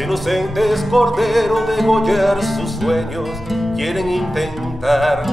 inocentes cordero degollar sus sueños quieren intentar.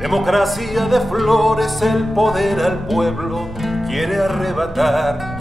Democracia de flores, el poder al pueblo quiere arrebatar.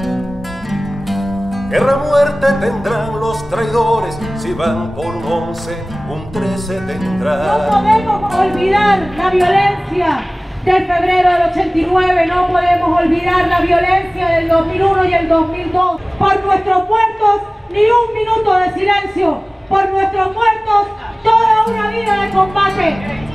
Guerra muerte tendrán los traidores, si van por un once, un trece tendrán. No podemos olvidar la violencia del febrero del 89, no podemos olvidar la violencia del 2001 y el 2002. Por nuestros muertos, ni un minuto de silencio. Por nuestros muertos, toda una vida de combate.